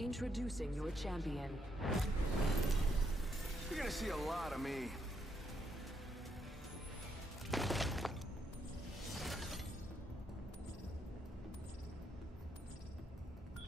Introducing your champion. You're gonna see a lot of me.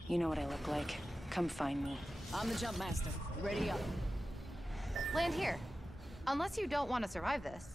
You know what I look like. Come find me. I'm the jump master. Ready up. Land here. Unless you don't want to survive this.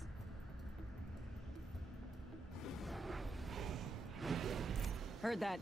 Heard that.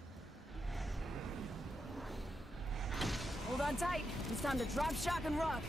Hold on tight. It's time to drop, shock, and rock.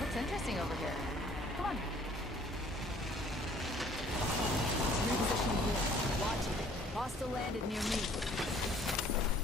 Looks interesting over here. Come on. Repositioning here. Watch it. Hostile landed near me.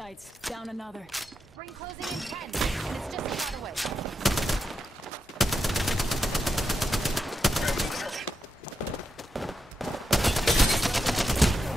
sights. Down another. Ring closing in 10, and it's just a shot away.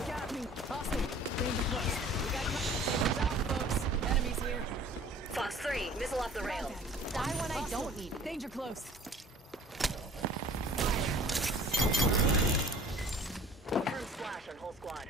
Got me. Austin, danger close. We got Sabers out, folks. Enemies here. Fox 3, missile off the rail. Die when I don't need it. Danger close. Confirm splash on whole squad.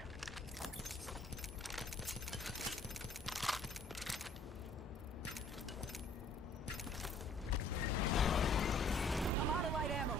I'm out of light ammo.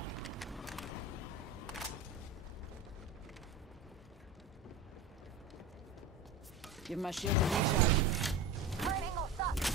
Give my shield a recharge. Current angle sucks.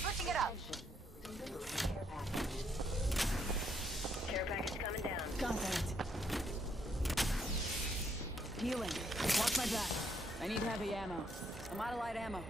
Switching it up. Care package coming down. Contact. Healing. Watch my back. I need heavy ammo. I'm out of light ammo.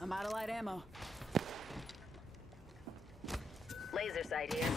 I'm out of light ammo. Sight here.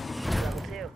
Level 2.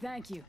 Thank you.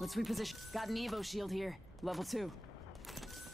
Let's reposition. Got an Evo shield here. Level 2.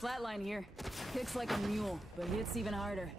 Flatline here. Kicks like a mule, but hits even harder.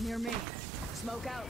Near me. Smoke out.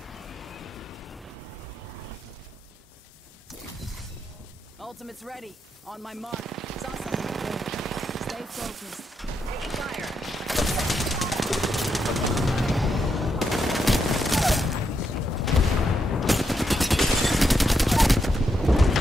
Ultimate's ready. On my mark. Saw something. Stay focused. Taking fire.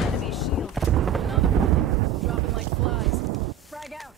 Enemy shield. Another one. Dropping like flies. Frag out.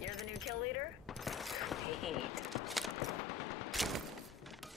You're the new kill leader? Sweet.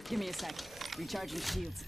Give me a sec. Recharging shields.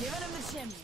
Giving him the chimney.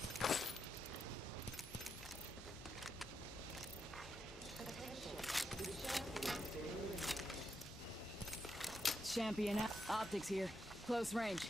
Champion optics here. Close range.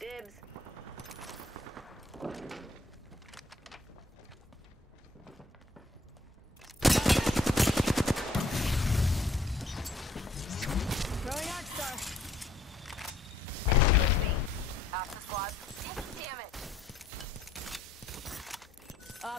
Dibs.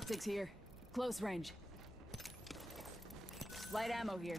Optics here. close range. Light ammo here.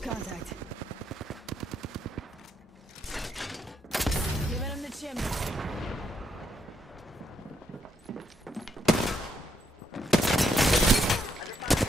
Contact. Giving him the chimney. Under fire.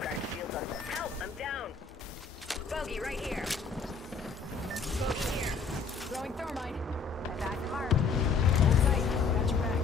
Cracked shields on Help! I'm down. Bogey right here. Bogey here. Throwing thermite. My back mark. Hold tight. Got your back.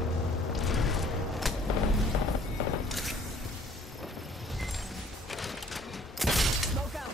Smoke out.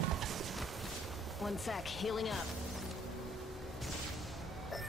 One sec. Healing up.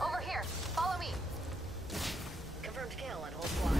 Over here. Follow me. Confirmed kill on whole squad.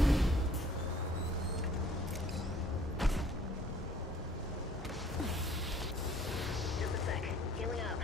Just a sec. Healing up.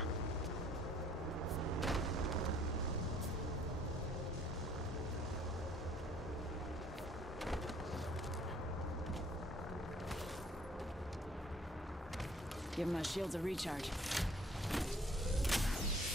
Give my shields a recharge.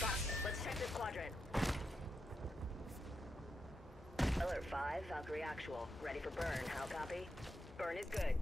Fox, let's check this quadrant. Alert 5, Valkyrie actual. Ready for burn. How copy? Burn is good.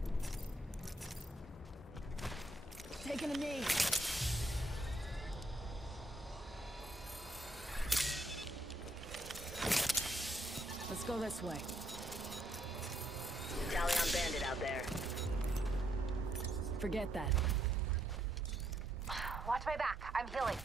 Taking a knee. Let's go this way. Tally on bandit out there. Forget that. Watch my back. I'm healing.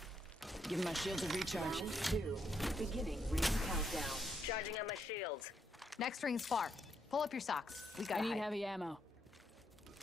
Give my shields a recharge. two. Beginning ring countdown. Charging on my shields. Next ring's far. Pull up your socks. We got I need hide. heavy ammo.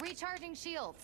Recharging shields.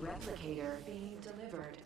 Replicator being delivered.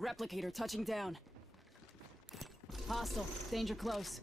Replicator touching down. Hostile. Danger close.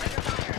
Under fire.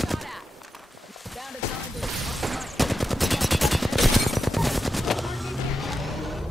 Shot at. Down to target.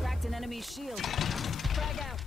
Cracked an enemy shield. Frag out.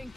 Reloading.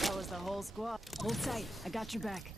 That was the whole squad. Hold tight. I got your back.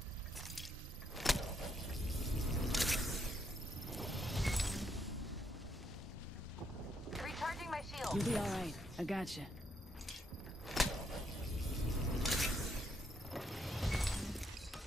Recharging my shield. You'll be alright. I got you.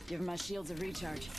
Giving my shields a recharge.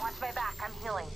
Watch my back. I'm healing.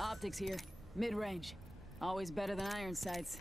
Optics here. Mid-range. Always better than iron sights.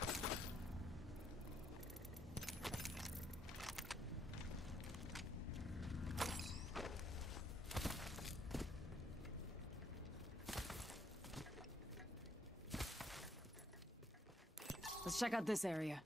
Let's check out this area.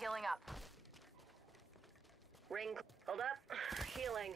Healing up. Ring. Hold up. Healing.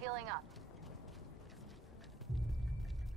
Healing up.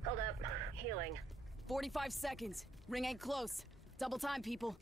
Hold up. Healing. 45 seconds. Ring ain't close. Double time, people.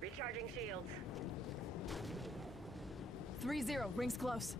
Recharging shields. 3-0. Ring's close.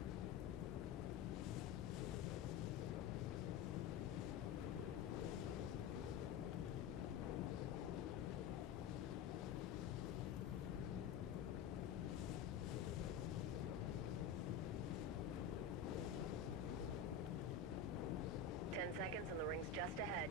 Ten seconds and the ring's just ahead.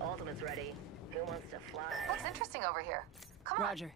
Ultimate's ready. Who wants to fly? Looks interesting over here. Come on. Roger.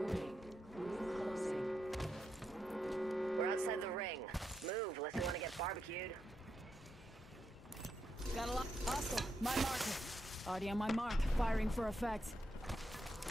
Warning. Closing. We're outside the ring. Move, unless you want to get barbecued. Got a lot. Hostile. My marker. Already on my mark. Firing for effect.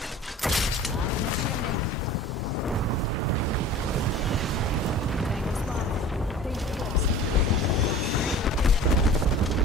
On the chimney. Tango spotted. Danger close.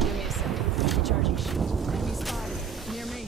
Give me a second. Recharging shield. Enemy spotted. Near me.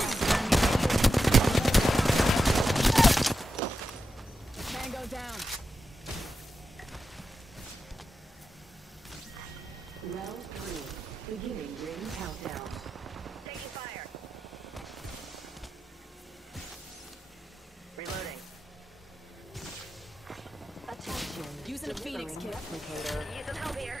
Thanks, kid. replicator. Need some help here.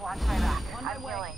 Watch my back. On my I'm way. healing.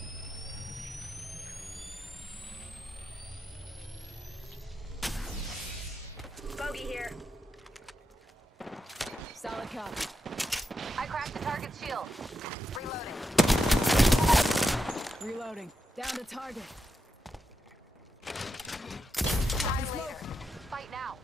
Bogey here. Solid copy. I cracked the target's shield. Reloading. Reloading. Down to target. Time later. Fight now.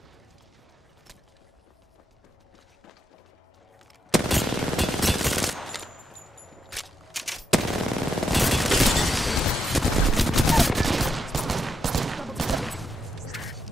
Double target.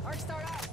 Arc star out.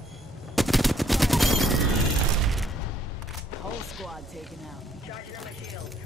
Whole squad taken out. Charging on my shield.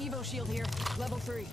Evo shield here. Level three.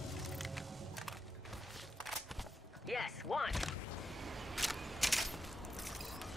Yes, one.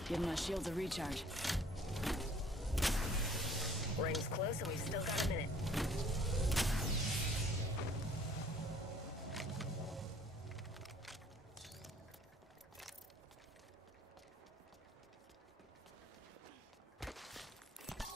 Giving my shields a recharge. Ring's close and we've still got a minute.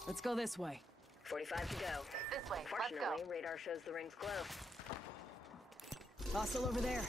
Let's go this way. 45 to go. This way. Let's go. Fortunately, radar shows the ring's close. Hostile over there.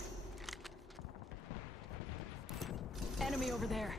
Enemy over there.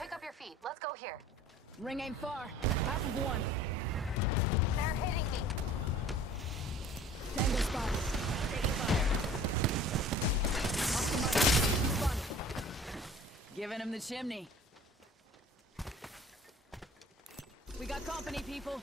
Pick up your feet. Let's go here. Ring aim far. Half of one. They're hitting me. Tango spotted. Taking fire. Off the mic. He's spotted. Giving him the chimney. We got company, people.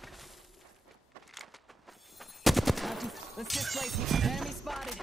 Let's displace. Enemy spotted.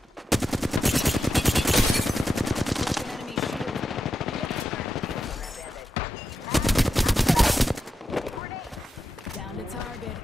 Broken enemy shield. On that bandit. Grenade. Down to target.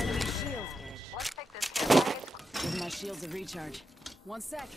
Enemy shield. Let's pick this kid. Giving my shields a recharge. One sec.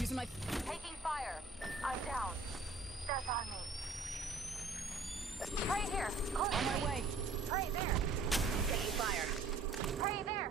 Using my. Taking fire. I'm down. That's on me. Pray here. Close On my way. Pray there. Taking fire. Pray there.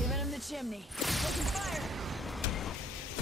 Giving him the chimney. Taking fire.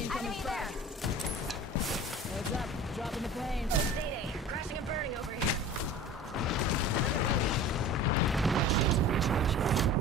Incoming Enemy fire. Heads up. Dropping the pain. Day Crashing and burning over here. Smoke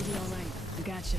You'll be alright. I gotcha.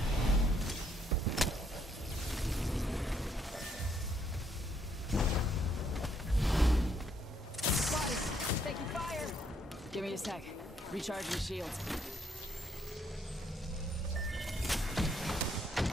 Spotted. Taking fire. Give me a sec. Recharging shields.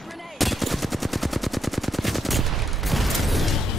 Grenade.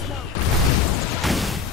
Smoke.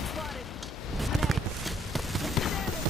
Spotted. Grenade. Take the damage.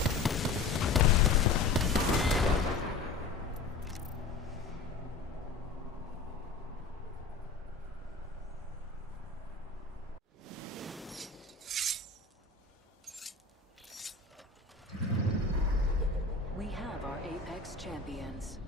We have our Apex champions.